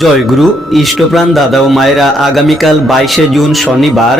জয়গুরু, ইষ্টপ্রাণ দাদা ও মায়েরা আগামীকাল বাইশে জুন শনিবার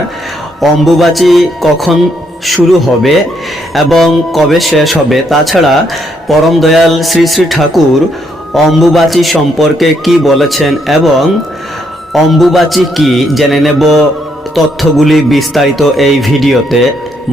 অম্বুবাচী কখন শুরু হবে এবং কবে শেষ হবে তাছাড়া পরম দয়াল শ্রী শ্রী ঠাকুর অম্বুবাচী সম্পর্কে কি বলেছেন এবং অম্বুবাচী কি জেনে নেব তথ্যগুলি বিস্তারিত এই ভিডিওতে।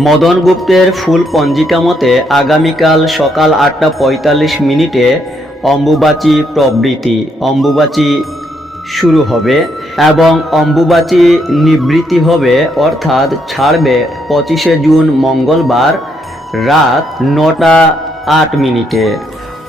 মদন গুপ্তের ফুল পঞ্জিকা মতে আগামীকাল সকাল আটটা পঁয়তাল্লিশ মিনিটে অম্বুবাচী প্রবৃতি অম্বুবাচী শুরু হবে এবং অম্বুবাচী নিবৃত্তি হবে, অর্থাৎ ছাড়বে পঁচিশে জুন মঙ্গলবার রাত নটা আট মিনিটে।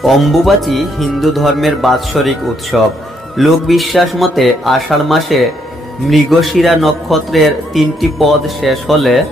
অম্বুবাচী হিন্দু ধর্মের বাৎসরিক উৎসব। লোকবিশ্বাস মতে আষাঢ় মাসে মৃগশিরা নক্ষত্রের তিনটি পদ শেষ হলে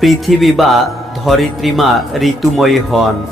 পৃথিবী বা ধরিত্রীমা ঋতুময়ী হন।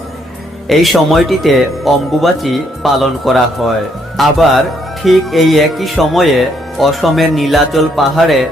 এই সময়টিতে অম্বুবাচী পালন করা হয়। আবার ঠিক এই একই সময়ে অসমের নীলাচল পাহাড়ে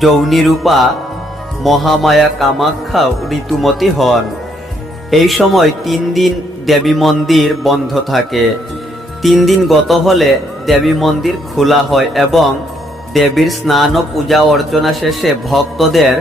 যৌনিরূপা মহামায়া কামাখ্যাও ঋতুমতী হন। এই সময় তিন দিন দেবী মন্দির বন্ধ থাকে। তিন দিন গত হলে দেবী মন্দির খোলা হয় এবং দেবীর স্নান ও পূজা অর্চনা শেষে ভক্তদের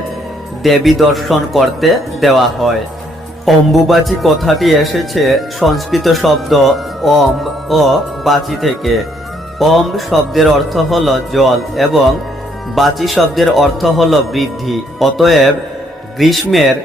দেবী দর্শন করতে দেওয়া হয়। অম্বুবাচী কথাটি এসেছে সংস্কৃত শব্দ অম্ব ও বাচি থেকে। অম্ব শব্দের অর্থ হল জল এবং বাচি শব্দের অর্থ হল বৃদ্ধি। অতএব গ্রীষ্মের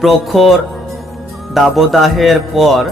প্রখর দাবদাহের পর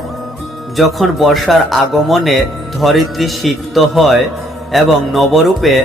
যখন বর্ষার আগমনে ধরিত্রী সিক্ত হয় এবং নবরূপে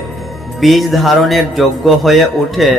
বীজ ধারণের যোগ্য হয়ে ওঠে,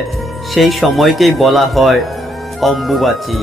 সেই সময়কেই বলা হয় অম্বুবাচী।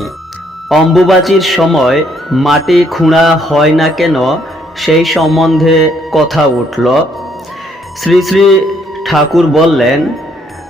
অম্বুবাচীর সময় মাটি খুঁড়া হয় না কেন সেই সম্বন্ধে কথা উঠল। শ্রী শ্রী ঠাকুর বললেন,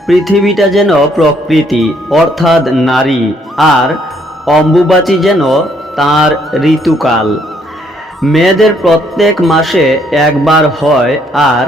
পৃথিবীটা যেন প্রকৃতি, অর্থাৎ নারী, আর অম্বুবাচী যেন তার ঋতুকাল। মেয়েদের প্রত্যেক মাসে একবার হয় আর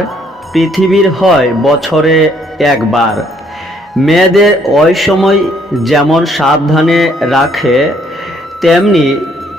পৃথিবীর হয় বছরে একবার। মেয়েদের ওই সময় যেমন সাবধানে রাখে তেমনি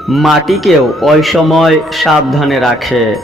মাটিকেও ওই সময় সাবধানে রাখে।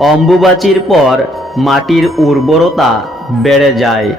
অম্বুবাচির পর মাটির উর্বরতা বেড়ে যায়।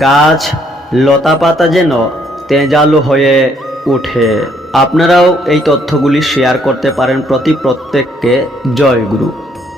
গাছ লতাপাতা যেন তেজালো হয়ে ওঠে। আপনারাও এই তথ্যগুলি শেয়ার করতে পারেন প্রতি প্রত্যেককে। জয় গুরু।